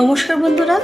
নমস্কার বন্ধুরা,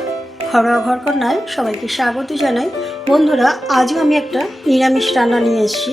ঘরোয়া ঘরকন্যায় সবাইকে স্বাগত জানাই। বন্ধুরা, আজও আমি একটা নিরামিষ রান্না নিয়ে এসেছি।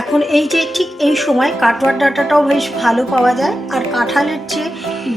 এখন এই যে ঠিক এই সময় কাটোয়ার ডাঁটাটাও বেশ ভালো পাওয়া যায়, আর কাঁঠালের যে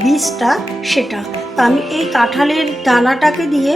বীজটা সেটা। তা আমি এই কাঁঠালের দানাটাকে দিয়ে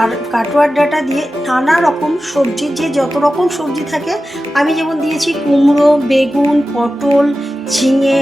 আর কাটোয়ার ডাঁটা দিয়ে নানা রকম সবজি, যে যত রকম সবজি থাকে, আমি যেমন দিয়েছি কুমড়ো, বেগুন, পটল, ঝিঙে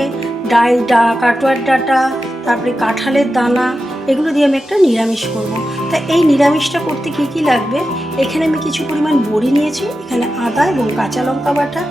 ডাই ডা কাটোয়ার ডাঁটা, তারপরে কাঁঠালের দানা এগুলো দিয়ে আমি একটা নিরামিষ করব। তা এই নিরামিষটা করতে কী কী লাগবে? এখানে আমি কিছু পরিমাণ বড়ি নিয়েছি, এখানে আদা এবং কাঁচা লঙ্কা বাটা,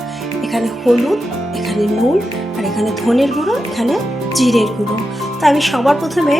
এখানে হলুদ, এখানে নুন, আর এখানে ধনের গুঁড়ো, এখানে জিরের গুঁড়ো। তা আমি সবার প্রথমে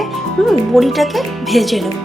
বড়িটাকে ভেজে নেব।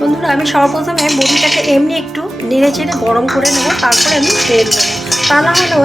বন্ধুরা, আমি সবার প্রথমে বড়িটাকে এমনি একটু নেড়ে চেড়ে গরম করে নেব, তারপরে আমি তেল দেবো। তা না হলে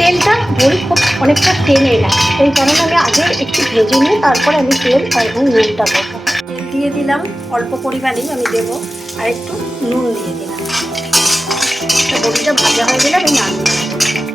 তেলটা বড়ি খুব অনেকটা টেনে নেয় এই কারণে আমি আগে একটু ভেজে নিয়ে তারপরে আমি তেল এবং নুনটা দেবো। দিয়ে দিলাম অল্প পরিমাণেই আমি দেবো আর একটু নুন দিয়ে দিলাম। বড়িটা ভাজা হয়ে গেলে আমি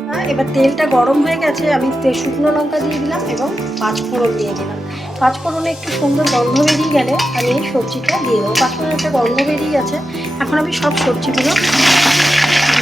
হ্যাঁ, এবার তেলটা গরম হয়ে গেছে আমি শুকনো লঙ্কা দিয়ে দিলাম এবং পাঁচফোড়ন দিয়ে দিলাম। পাঁচফোড়নে একটু সুন্দর গন্ধ বেরিয়ে গেলে আমি এই সবজিটা দিয়ে দেবো। পাঁচফোড়নে একটা গন্ধ বেরিয়ে গেছে এখন আমি সব সবজিগুলো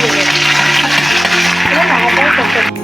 দিয়ে দেবো। এবার করতে।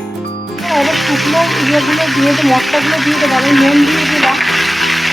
এবার শুকনো ইয়েগুলো দিয়ে দেবো মশলাগুলো দিয়ে দেবো আমি নুন দিয়ে দিলাম,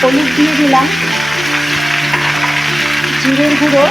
হলুদ দিয়ে দিলাম, জিরের গুঁড়ো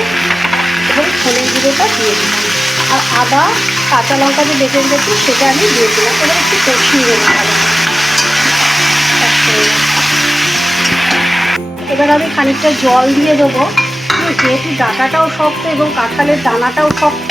এবং ধনের গুঁড়োটা দিয়ে দিলাম। আর আদা, কাঁচা লঙ্কা যে বেটে রেখেছি, সেটা আমি দিয়ে দিলাম। এবার একটু কষিয়ে দেবো এবার আমি খানিকটা জল দিয়ে দেবো। যেহেতু ডাটাটাও শক্ত এবং কাঁঠালের দানাটাও শক্ত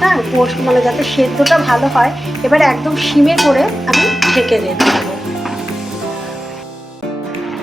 হ্যাঁ পোষ মানে যাতে সেদ্ধটা ভালো হয়, এবার একদম সিমে করে আমি ঢেকে দেবো।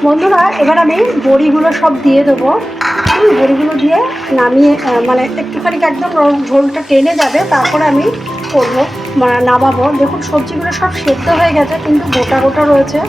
বন্ধুরা, এবার আমি বড়িগুলো সব দিয়ে দেবো। বড়িগুলো দিয়ে নামিয়ে মানে একটুখানি একদম ঝোলটা টেনে যাবে, তারপরে আমি করব মানে নামাবো। দেখুন, সবজিগুলো সব সেদ্ধ হয়ে গেছে, কিন্তু গোটা গোটা রয়েছে।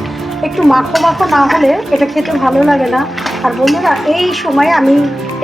একটু মাখো মাখো না হলে এটা খেতে ভালো লাগে না। আর বন্ধুরা, এই সময় আমি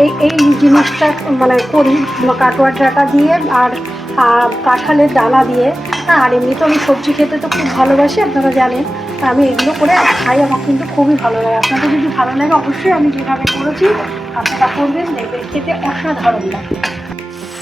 এই এই জিনিসটা মানে করি কাটোয়ার ডাটা দিয়ে আর কাঁঠালের দানা দিয়ে। হ্যাঁ আর এমনি তো আমি সবজি খেতে তো খুব ভালোবাসি, আপনারা জানেন। আমি এগুলো করে খাই, আমার কিন্তু খুবই ভালো লাগে। আপনাদের যদি ভালো লাগে, অবশ্যই আমি যেভাবে করেছি, আপনারা করবেন, দেখবেন খেতে অসাধারণ লাগে।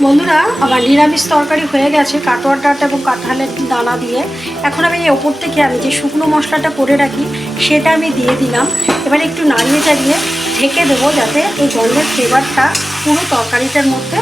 বন্ধুরা, আমার নিরামিষ তরকারি হয়ে গেছে কাটোয়ার ডাঁটা এবং কাঁঠালের দানা দিয়ে। এখন আমি এই ওপর থেকে আমি যে শুকনো মশলাটা করে রাখি, সেটা আমি দিয়ে দিলাম। এবার একটু নাড়িয়ে চাড়িয়ে ঢেকে দেবো যাতে এই গন্ধের ফ্লেভারটা পুরো তরকারিটার মধ্যে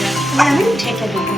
যায়। আমি ঢেকে দেবো।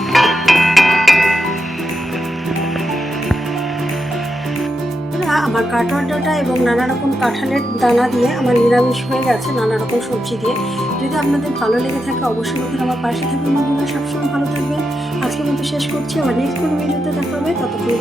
আমার কাটোয়ার ডাঁটা এবং নানা রকম কাঁঠালের দানা দিয়ে আমার নিরামিষ হয়ে গেছে, নানা রকম সবজি দিয়ে। যদি আপনাদের ভালো লেগে থাকে, অবশ্যই বন্ধুরা আমার পাশে থাকবেন। বন্ধুরা, সবসময় ভালো থাকবেন। আজকের মতো শেষ করছি। আবার নেক্সট কোনো ভিডিওতে দেখা হবে। ততক্ষণ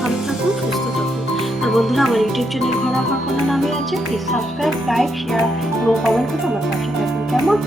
ভালো থাকুন, সুস্থ থাকুন। আর বন্ধুরা, আমার ইউটিউব চ্যানেল ঘর আমার কোনো নামে আছে। প্লিজ সাবস্ক্রাইব লাইক শেয়ার এবং কমেন্ট করে আমার পাশে থাকুন। কেমন?